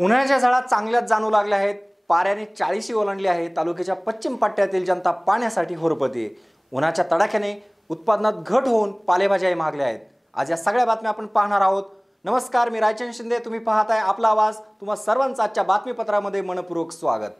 उन्हाळ्याच्या झाडा चांगल्याच जाणू लागल्या आहेत. पाऱ्याने चाळीशी ओलांडली आहे. तालुक्याच्या पश्चिम पट्ट्यातील जनता पाण्यासाठी होरपती उन्हाच्या तडाख्याने उत्पादनात घट होऊन पालेभाज्याही मागल्या आहेत. आज या सगळ्या बातम्या आपण पाहणार आहोत. नमस्कार मी रायचंद शिंदे. तुम्ही पाहताय आपला आवाज. तुम्हा सर्वांचं आजच्या बातमीपत्रामध्ये मनपूर्वक स्वागत.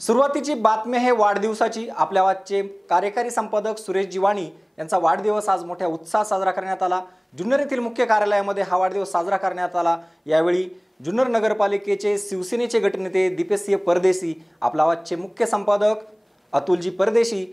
सुरुवातीची बातमी आहे वाढदिवसाची. आपल्या वाजचे कार्यकारी संपादक सुरेश जिवाणी यांचा वाढदिवस आज मोठ्या उत्साहात साजरा करण्यात आला. जुन्नर येथील मुख्य कार्यालयामध्ये हा वाढदिवस साजरा करण्यात आला. यावेळी जुन्नर नगरपालिकेचे शिवसेनेचे गटनेते दीपेशसिंह परदेशी आपला वाजचे मुख्य संपादक अतुलजी परदेशी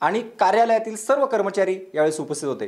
आणि कार्यालयातील सर्व कर्मचारी यावेळेस उपस्थित होते.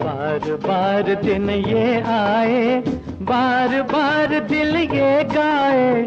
बार बार दिन ये आए बार बार दिल ये गाए.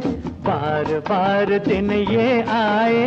बार बार दिन ये आए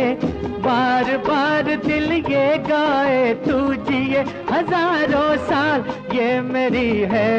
बार बार दिल ये गाए तू जिए हजारों साल ये मेरी है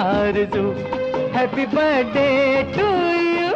आरज़ू। हैप्पी बर्थडे टू यू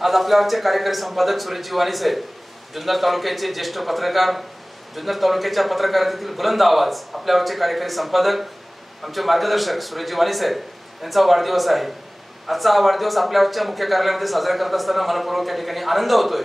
आज आपल्या आजचे कार्यकारी संपादक सुरेश जिवानी साहेब जुन्नर तालुक्याचे ज्येष्ठ पत्रकार जुन्नर तालुक्याच्या पत्रकारितेतील बुलंद आवाज आपल्या आजचे कार्यकारी संपादक आमचे मार्गदर्शक सुरेश जिवानी साहेब यांचा वाढदिवस आहे. आजचा हा वाढदिवस आपल्याच्या मुख्य कार्यालयामध्ये साजरा करत असताना मनपूर्वक या ठिकाणी आनंद होतोय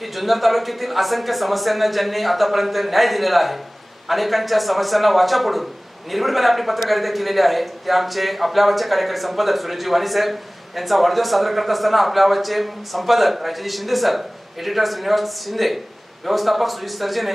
की जुन्नर तालुक्यातील असंख्य समस्यांना ज्यांनी आतापर्यंत न्याय दिलेला आहे अनेकांच्या समस्यांना वाचा पडून निर्भीडपणे आपली पत्रकारिता केलेली आहे. ते आमचे आपल्या आवाजचे कार्यकारी संपादक सुरेशजी वाणी साहेब यांचा वाढदिवस साजरा करत असताना आपल्या आवाजचे संपादक राजाजी शिंदे सर एडिटर श्रीनिवास शिंदे व्यवस्थापक सुजित सर्जेने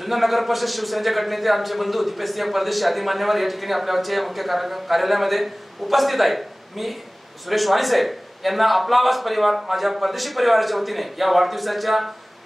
जुन्नर नगर परिषद शिवसेनेचे गटनेते आमचे बंधू दीपेश सिंह परदेशी आदी मान्यवर या ठिकाणी आपल्या मुख्य कार्या- कार्यालयामध्ये उपस्थित आहेत. मी सुरेश वाणी साहेब यांना आपला आवाज परिवार माझ्या परदेशी परिवाराच्या वतीने या वाढदिवसाच्या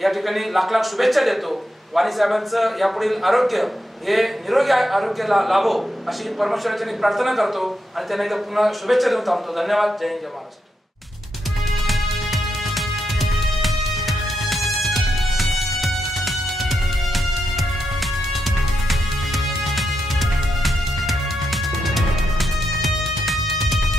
या ठिकाणी लाख लाख शुभेच्छा देतो. वाणी साहेबांचं यापुढील आरोग्य हे निरोगी आरोग्याला लाभो अशी परमेश्वराची प्रार्थना करतो आणि त्यांना एकदा पुन्हा शुभेच्छा देऊन थांबतो. धन्यवाद. जय हिंद जय महाराष्ट्र.